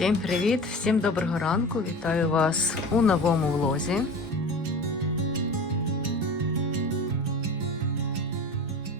Всім привіт, всім доброго ранку. Вітаю вас у новому влозі.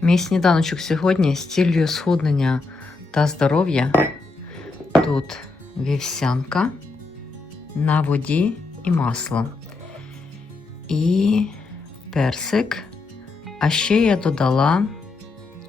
Мій сніданочок сьогодні з ціллю схуднення та здоров'я. Тут вівсянка на воді і масло. І персик. А ще я додала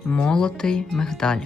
молотий мигдаль,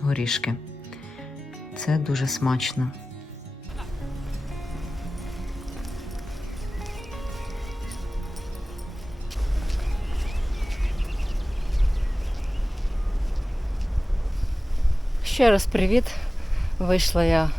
горішки. Це дуже смачно. Ще раз привіт. Вийшла я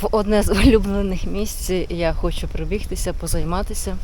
в одне з улюблених місць. Я хочу пробігтися, позайматися,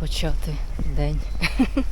почати день.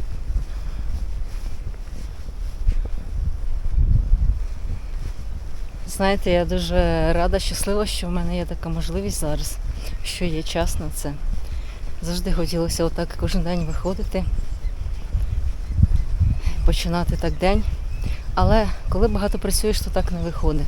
Знаєте, я дуже рада, щаслива, що в мене є така можливість зараз, що є час на це. Завжди хотілося отак кожен день виходити, починати так день. Але коли багато працюєш, то так не виходить.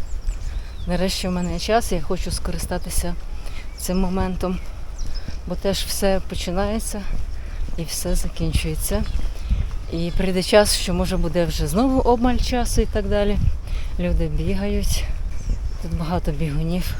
Нарешті в мене є час, я хочу скористатися цим моментом, бо теж все починається і все закінчується. І прийде час, що може буде вже знову обмаль часу і так далі. Люди бігають, тут багато бігунів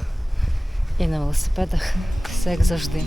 і на велосипедах, все як завжди.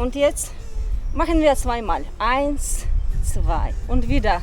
Und jetzt machen wir zweimal. Eins, zwei. Und wieder.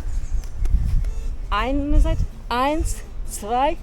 Eine Seite. Eins, zwei.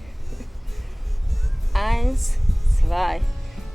Eins, zwei.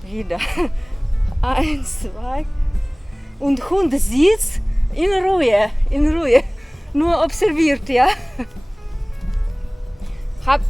Wieder. Eins, zwei. Und Hund sitzt in Ruhe. In Ruhe. Nur observiert, ja.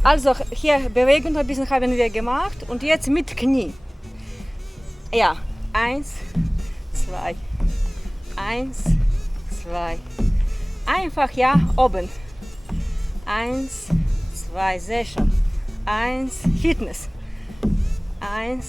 Also hier Bewegung ein bisschen haben wir gemacht und jetzt mit Knie. Ja, eins, zwei, eins, zwei. Einfach ja oben. Eins, zwei, sehr schön. Eins, Fitness. Eins,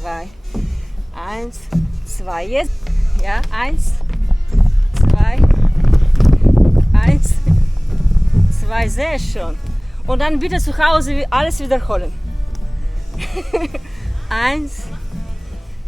zwei, eins, zwei. Jetzt, ja, eins, zwei, eins, zwei, sehr schön. Und dann bitte zu Hause alles wiederholen. eins,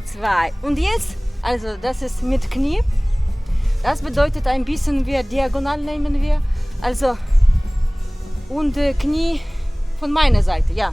zwei. Und jetzt also das ist mit Knie. Das bedeutet ein bisschen wir diagonal nehmen wir. Also und äh, Knie von meiner Seite, ja.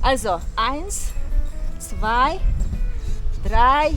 Also eins, zwei, drei,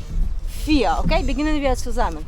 vier. Okay, beginnen wir zusammen.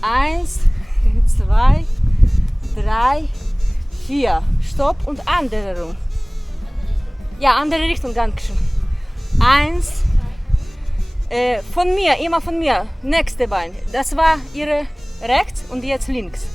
Eins, zwei, drei, vier. Stopp und andere Richtung. Ja, andere Richtung, Dankeschön. Eins, äh, von mir, immer von mir, nächste Bein. Das war ihre rechts und jetzt links.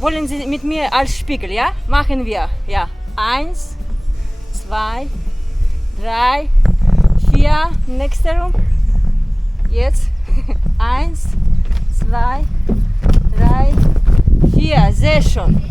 Wollen Sie mit mir als Spiegel, ja? Machen wir, ja. Eins, zwei, drei, vier, nächste Rum. Jetzt eins, zwei, drei, vier, sehr schön.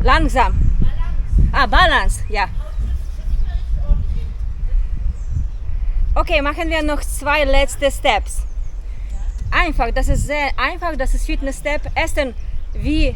Langsam. Ah, Balance, ja. Okay, machen wir noch zwei letzte Steps. Einfach, das ist sehr einfach, das ist Fitness Step. Ersten wie,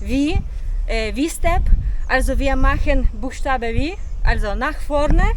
wie, äh, wie Step. Also wir machen Buchstabe wie, also nach vorne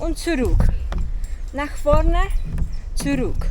und zurück. Nach vorne, zurück.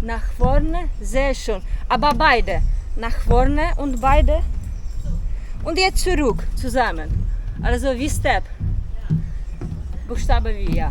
nach vorne, sehr schön. Aber beide. Nach vorne und beide. Und jetzt zurück, zusammen. Also wie Step. Buchstabe wie, ja.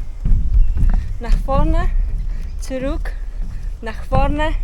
Nach vorne, zurück, nach vorne,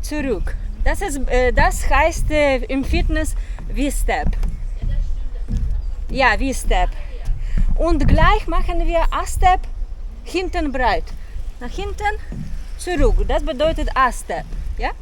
zurück. Das, ist, äh, das heißt äh, im Fitness wie Step. Ja, wie Step. Und gleich machen wir A-Step hinten breit. Nach hinten, zurück. Das bedeutet A-Step. Ja?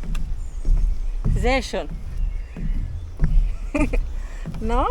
Sehr schön. no?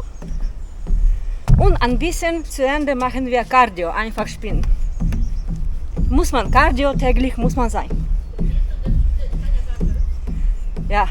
Und ein bisschen zu Ende machen wir Cardio, einfach spinnen. Muss man, Cardio täglich muss man sein. Ja.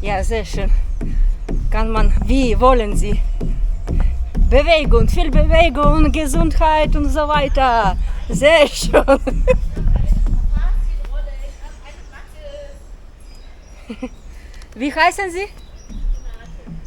Ja, sehr schön. Kann man, wie wollen Sie? Bewegung, viel Bewegung, Gesundheit und so weiter. Sehr schön. Wie heißen Sie?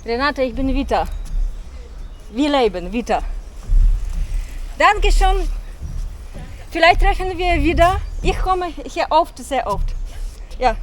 Renate, ich bin Vita. Wir leben, Vita. Dankeschön. Vielleicht treffen wir wieder. Ich komme hier oft, sehr oft. Ja.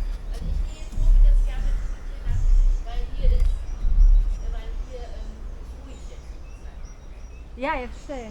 Ja, ich verstehe.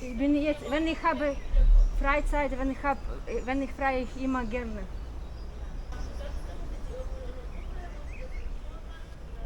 Ich bin jetzt, wenn ich habe Freizeit, wenn ich habe, wenn ich frei, ich immer gerne.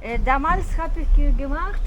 Äh, damals habe ich ge- gemacht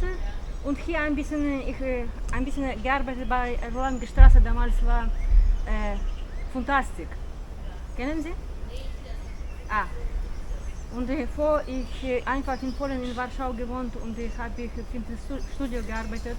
und hier ein bisschen, ich, äh, ein bisschen gearbeitet bei Roland Straße. Damals war äh, Fantastik. Kennen Sie? Ah. Und äh, vor ich äh, einfach in Polen, in Warschau gewohnt und ich habe ich im Studio gearbeitet.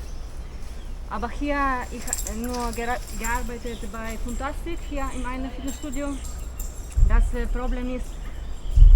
Aber hier ich nur gearbeitet bei Fantastik hier in einem Fitnessstudio. Das äh, Problem ist,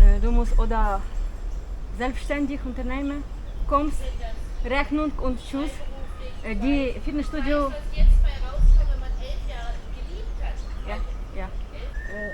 äh, du musst oder selbstständig Unternehmen kommst, Rechnung und Tschüss. Äh, die Fitnessstudio. jetzt bei rauskommt, wenn man elf Jahre geliebt hat. Ja, ja. Äh,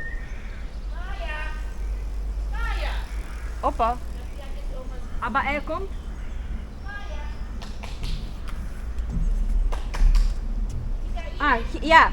Maja! Maja! Opa, Die hat jetzt irgendwas. aber er kommt. Ah, hi- ja.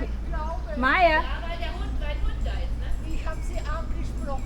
Ich glaube, Maya, Ja, weil der Hund, dein Hund da ist, ne? ich habe sie angesprochen.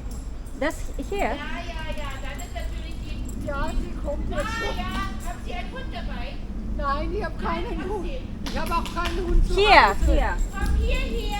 das hier. Ja, ja, ja, dann ist natürlich die. Ja, sie kommt jetzt schon. Maja! Habt ihr einen Hund dabei? Nein, ich habe keinen Hund. Ich habe auch keinen Hund zu Hier, Hause. hier. Komm hier, hier!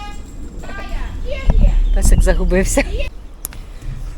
Maja, hier, hier! Песик загубився.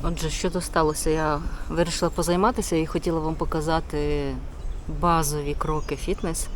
Отже, що то сталося? Я вирішила позайматися і хотіла вам показати базові кроки фітнес.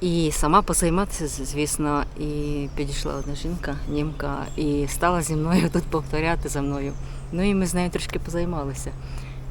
І сама позайматися, звісно, і підійшла одна жінка, німка, і стала зі мною тут повторяти за мною. Ну і ми з нею трішки позаймалися.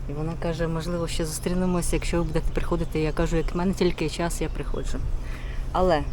І вона каже, можливо, ще зустрінемося, якщо ви будете приходити. Я кажу, як в мене тільки час, я приходжу. Але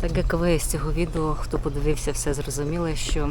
так як ви з цього відео, хто подивився, все зрозуміли, що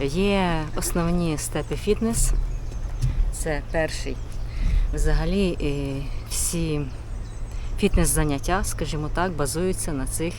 є основні степи фітнес. Це перший. Взагалі е, всі фітнес-заняття, скажімо так, базуються на цих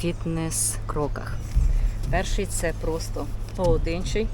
фітнес-кроках. Перший це просто поодинчий.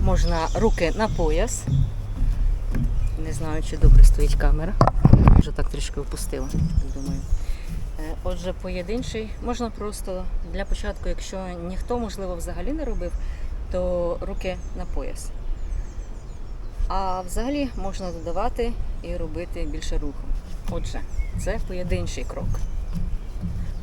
Можна руки на пояс. Не знаю, чи добре стоїть камера. Вже так трішки опустила, думаю. Е, Отже, поєдинчий можна просто для початку, якщо ніхто, можливо, взагалі не робив, то руки на пояс. А взагалі можна додавати і робити більше руху. Отже, це поєдинчий крок.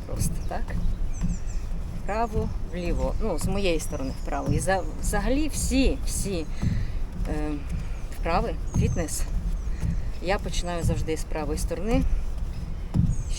Просто так. Вправо, вліво. Ну, з моєї сторони вправо. І взагалі всі, всі е, вправи, фітнес, я починаю завжди з правої сторони.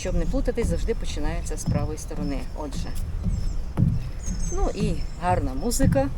Щоб не плутатись, завжди починається з правої сторони. Отже. Ну і гарна музика,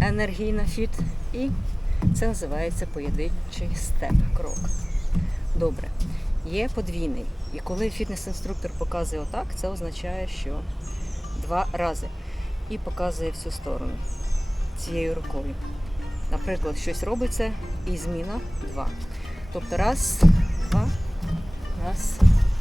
енергійна фіт. І це називається поєдинчий степ крок. Добре. Є подвійний. І коли фітнес-інструктор показує отак, це означає, що два рази. І показує всю сторону цією рукою. Наприклад, щось робиться і зміна два. Тобто раз, два, Раз,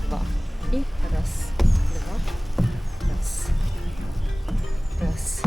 два. І раз, два, раз, раз,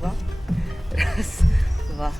два, раз, два.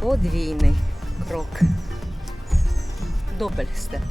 Подвійний крок. Допельстеп.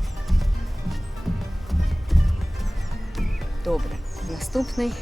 Добре. Наступний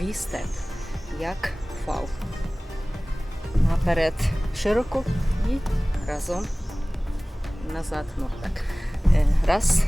ві-степ. як фал. Наперед широко і разом назад. Ну так. Е, Раз.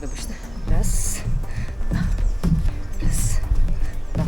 Вибачте. Раз. Раз. Два.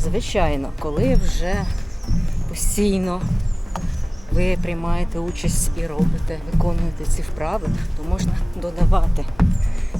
Звичайно, коли вже постійно ви приймаєте участь і робите, виконуєте ці вправи, то можна додавати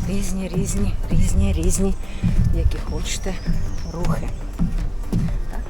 різні, різні, різні, різні, які хочете рухи. Так?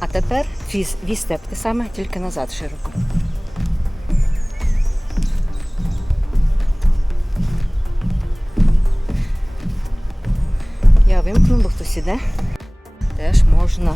А тепер вістеп, те саме, тільки назад широко. Вимкну, бо. Теж можна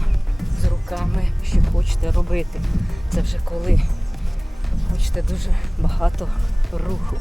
з руками, що хочете робити. Це вже коли хочете дуже багато руху.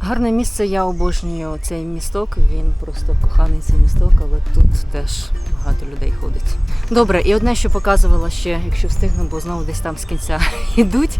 Гарне місце, я обожнюю цей місток. Він просто коханий цей місток, але тут теж багато людей ходить. Добре, і одне, що показувала ще, якщо встигну, бо знову десь там з кінця йдуть.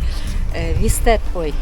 е, Вістеп, ой,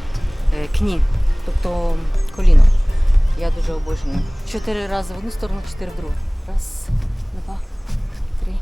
е, кні, тобто коліно. Я дуже обожнюю. Чотири рази в одну сторону, чотири в другу. Раз, два, три,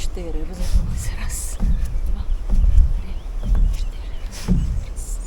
чотири. Розвернулися. Раз, два, три, чотири. Раз,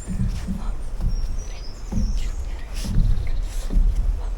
два, три, чотири. Два.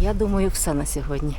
Я думаю, все на сьогодні.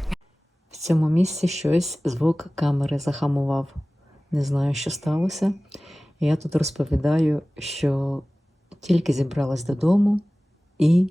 В цьому місці щось звук камери захамував. Не знаю, що сталося. Я тут розповідаю, що тільки зібралась додому і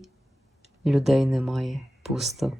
людей немає. Пусто.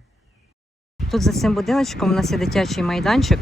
Тут за цим будиночком у нас є дитячий майданчик.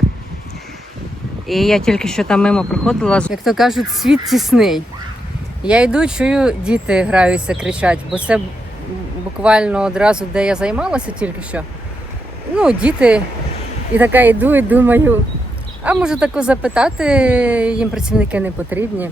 І я тільки що там мимо проходила. Як то кажуть, світ тісний. Я йду, чую, діти граються, кричать, бо це буквально одразу, де я займалася тільки що. Ну, діти, і така йду і думаю, а може тако запитати, їм працівники не потрібні.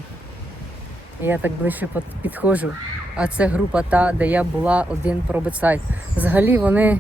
Я так ближче під- підходжу. А це група та, де я була один пробитсайт. Взагалі вони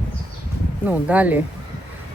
ну, далі.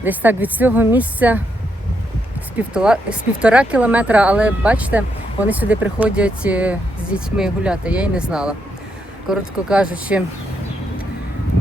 Десь так від цього місця з півтора, з півтора кілометра, але бачите, вони сюди приходять е, з дітьми гуляти. Я й не знала. Коротко кажучи,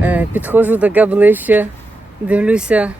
е, підходжу таке ближче, дивлюся,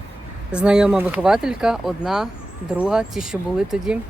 знайома вихователька, одна, друга, ті, що були тоді.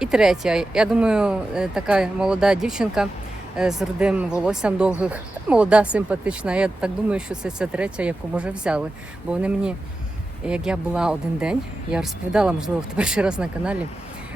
І третя. Я думаю, е, така молода дівчинка е, з рудим волоссям довгих, молода, симпатична. Я так думаю, що це ця третя, яку може взяли. Бо вони мені, як я була один день, я розповідала, можливо, в перший раз на каналі.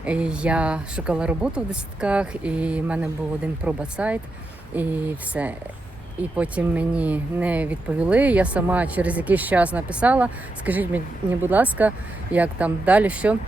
е, Я шукала роботу в десятках, і в мене був один пробат-сайт, і все. І потім мені не відповіли. Я сама через якийсь час написала: скажіть мені, будь ласка, як там далі, що.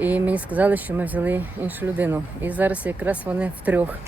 І мені сказали, що ми взяли іншу людину. І зараз якраз вони втрьох.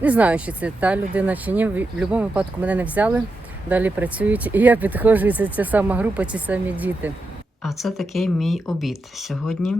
Не знаю, чи це та людина чи ні. В будь-якому випадку мене не взяли, далі працюють, і я підходжу, і ця сама група, ці самі діти. А це такий мій обід. Сьогодні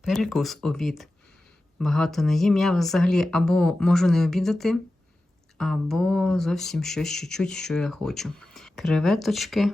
перекус обід. Багато не їм. Я взагалі або можу не обідати, або зовсім щось чуть-чуть, що я хочу. Креветочки,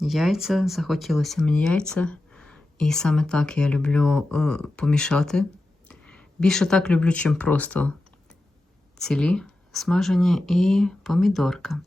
яйця, захотілося мені яйця. І саме так я люблю е, помішати. Більше так люблю, чим просто цілі смажені і помідорка.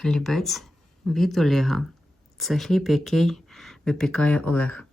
Хлібець від Олега. Це хліб, який випікає Олег.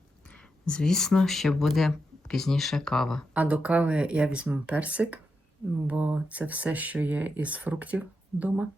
Звісно, ще буде пізніше кава. А до кави я візьму персик, бо це все, що є із фруктів вдома.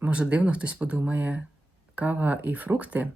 Може, дивно хтось подумає, кава і фрукти.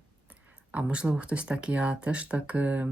А можливо, хтось так, я теж так е,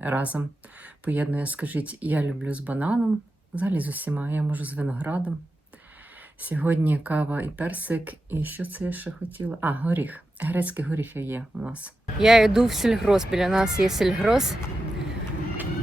разом поєднує. Скажіть, я люблю з бананом, взагалі з усіма, я можу з виноградом. Сьогодні кава і персик. І що це я ще хотіла? А, горіх. Грецькі горіхи є у нас. Я йду в сільгроз. Біля нас є сільгроз.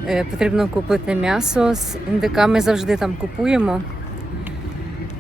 Е, потрібно купити м'ясо з індиками завжди там купуємо.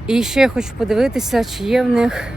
І ще я хочу подивитися, чи є в них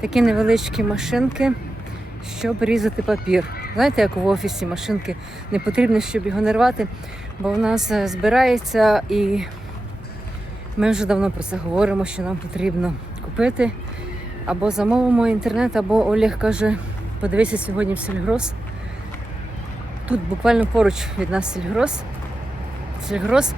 такі невеличкі машинки щоб різати папір. Знаєте, як в офісі машинки не потрібно, щоб його не рвати, бо в нас е, збирається і ми вже давно про це говоримо, що нам потрібно купити. Або замовимо інтернет, або Олег каже, подивися сьогодні в Сільгроз. Тут буквально поруч від нас Сільгроз. Сільгроз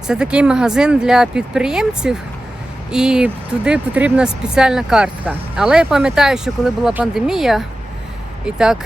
це такий магазин для підприємців, і туди потрібна спеціальна картка. Але я пам'ятаю, що коли була пандемія, і так,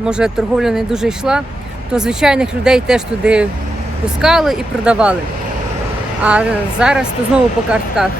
може, торговля не дуже йшла, то звичайних людей теж туди пускали і продавали. А зараз то знову по картках.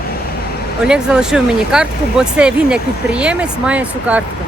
Олег залишив мені картку, бо це він як підприємець має цю картку.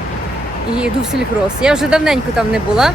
І йду в сільхроз. Я вже давненько там не була.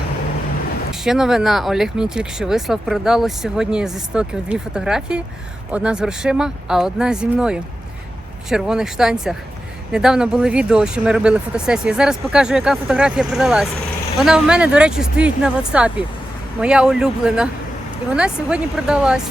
Ще новина. Олег мені тільки що вислав. Продалось сьогодні зі стоків дві фотографії: одна з грошима, а одна зі мною в червоних штанцях. Недавно було відео, що ми робили фотосесію. Зараз покажу, яка фотографія продалась. Вона у мене, до речі, стоїть на WhatsApp. Моя улюблена. І вона сьогодні продалась.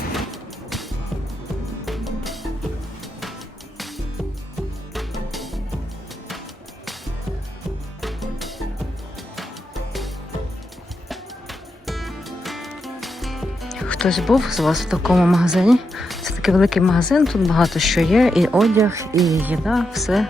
Хтось був з вас в такому магазині? Це такий великий магазин, тут багато що є, і одяг, і їда, все.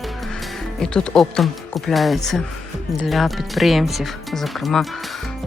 І тут оптом купляється для підприємців. Зокрема,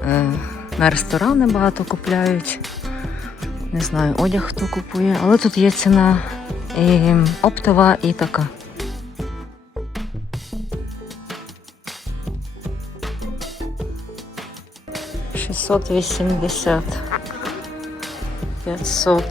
е, на ресторани багато купляють. Не знаю, одяг хто купує, але тут є ціна і оптова, і така. Шістсот вісімдесят. 500.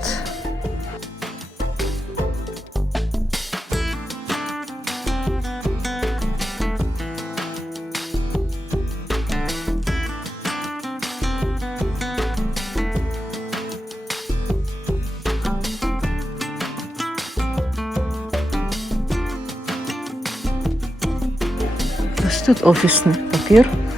Тут офісний папір.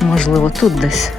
Можливо, тут десь.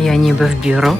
Я ніби в бюро.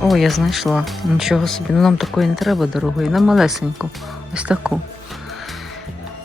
О, я знайшла. Нічого собі. Ну нам такої не треба дорогої, нам малесеньку. Ось таку.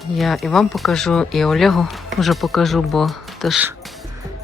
Я і вам покажу, і Олегу вже покажу, бо теж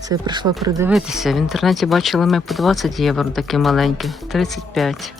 це я прийшла придивитися. В інтернеті бачили ми по 20 євро такі маленькі, 35.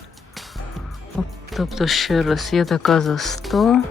Тобто ще раз, є така за 100.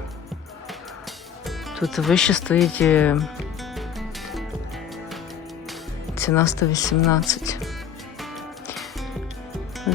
Тут вище стоїть е, ціна 118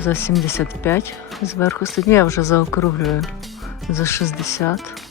за 75 зверху стоїть. Я вже заокруглюю за 60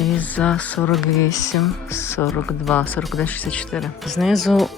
і за 48, 42, 41, 64. Знизу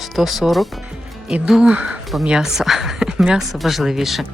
140. Іду по м'ясо. М'ясо важливіше.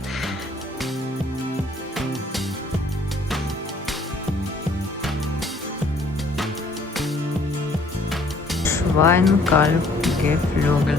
Швайнкальп Гефлюгель.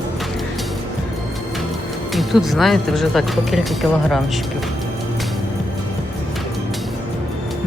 І тут, знаєте, вже так по кілька кілограмчиків.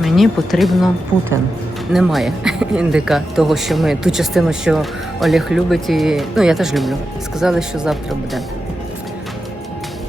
Мені потрібно путин. Немає індика того, що ми ту частину, що Олег любить, і ну я теж люблю. Сказали, що завтра буде.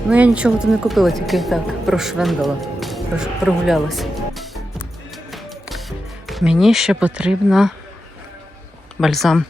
Ну я нічого тут не купила, тільки так прошвендала, прош- прогулялася. Мені ще потрібно бальзам.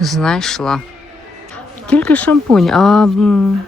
Знайшла. Тільки шампунь, а м,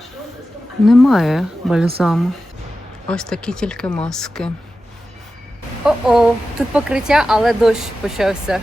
немає бальзаму. Ось такі тільки маски. О-о, тут покриття, але дощ почався.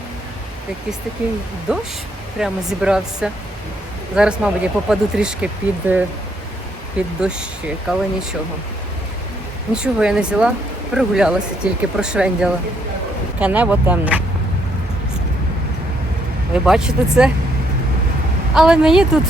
Якийсь такий дощ прямо зібрався. Зараз, мабуть, я попаду трішки під, е, під дощик, але нічого. Нічого я не взяла, прогулялася тільки, прошвендяла. Таке небо темне. Ви бачите це? Але мені тут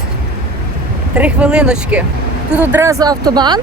три хвилиночки. Тут одразу автобан.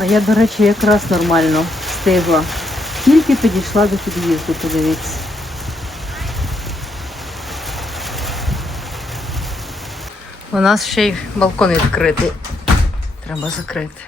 А я, до речі, якраз нормально встигла. Тільки підійшла до під'їзду, подивіться. У нас ще й балкон відкритий. Треба закрити.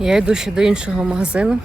Я йду ще до іншого магазину,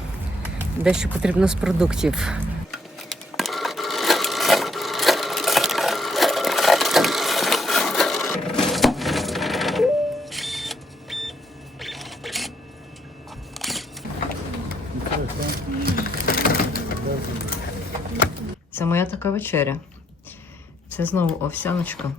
дещо потрібно з продуктів. Це моя така вечеря. Це знову овсяночка.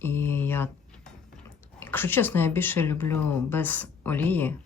І я, якщо чесно, я більше люблю без олії.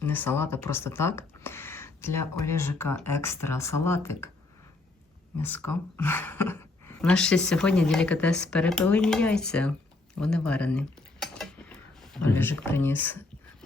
не салат, а просто так. Для Олежика екстра салатик. М'яско. У нас ще сьогодні делікатес перепелині яйця. Вони варені. Олежик приніс.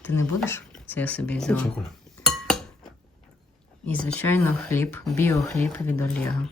Ти не будеш? Це я собі взяла. І, звичайно, хліб, біохліб від Олега.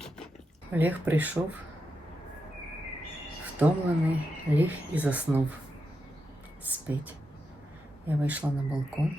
Олег прийшов, втомлений, ліг і заснув. Спить. Я вийшла на балкон.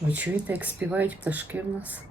Ви чуєте, як співають пташки в нас?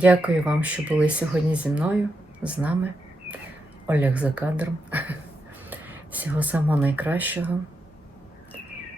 Дякую вам, що були сьогодні зі мною, з нами. Олег за кадром. Всього самого найкращого.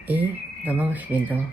І до нових відео.